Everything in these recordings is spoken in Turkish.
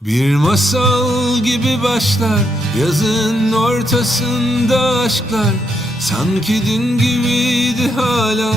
Bir masal gibi başlar yazın ortasında aşklar. Sanki dün gibiydi hala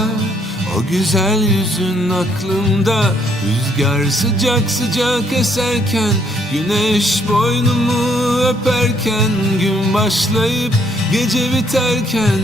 o güzel yüzün aklımda. Rüzgar sıcak sıcak eserken Güneş boynumu öperken Gün başlayıp gece biterken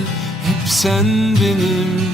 Hep sen benim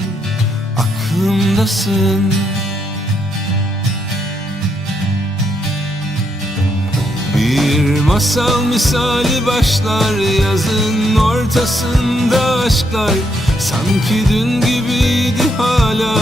aklımdasın masal misali başlar yazın ortasında aşklar. Sanki dün gibiydi hala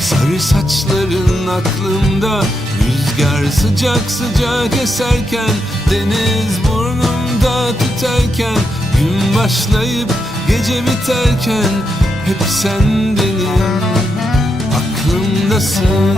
sarı saçların aklımda. Rüzgar sıcak sıcak eserken deniz burnumda tüterken Gün başlayıp gece biterken hep sen benim aklımdasın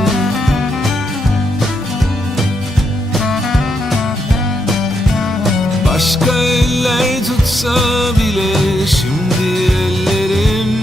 Başka eller tutsa bile şimdi ellerim.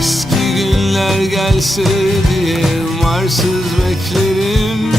Eski günler gelse diye umarsız beklerim.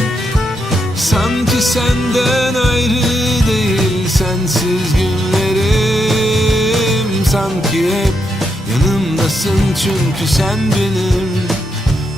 Sanki senden ayrı değil sensiz günlerim. Sanki hep yanımdasın çünkü sen benim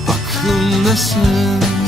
aklımdasın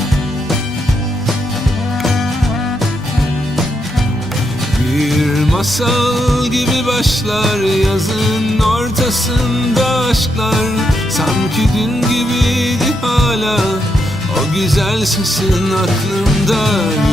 masal gibi başlar yazın ortasında aşklar. Sanki dün gibiydi hala o güzel sesin aklımda.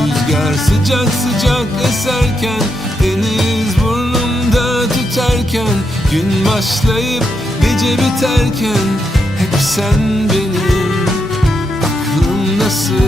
Rüzgar sıcak sıcak eserken deniz burnumda tüterken Gün başlayıp gece biterken hep sen benim aklımdasın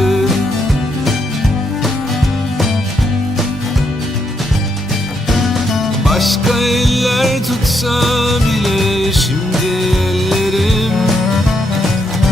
Başka eller tutsa bile şimdi ellerim.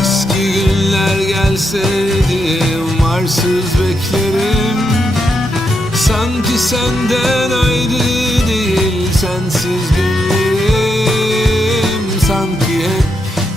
Eski günler gelse diye umarsız beklerim. Sanki senden ayrı değil sensiz günlerim. Sanki hep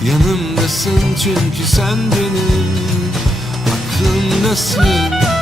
yanımdasın çünkü sen benim aklımdasın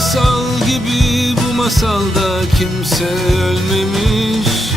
masal gibi bu masalda kimse ölmemiş.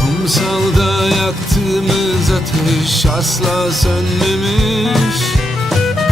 Kumsalda yaktığımız ateş asla sönmemiş.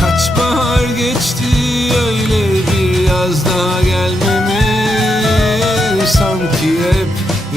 Kaç bahar geçti öyle bir yaz daha gelmemiş. Sanki hep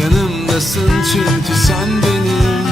yanımdasın çünkü sen benim.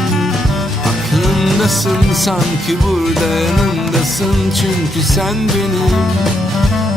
Aklımdasın sanki burada yanımdasın çünkü sen benim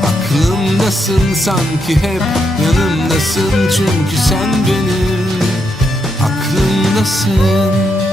Aklımdasın sanki hep yanımdasın çünkü sen benim. Aklımdasın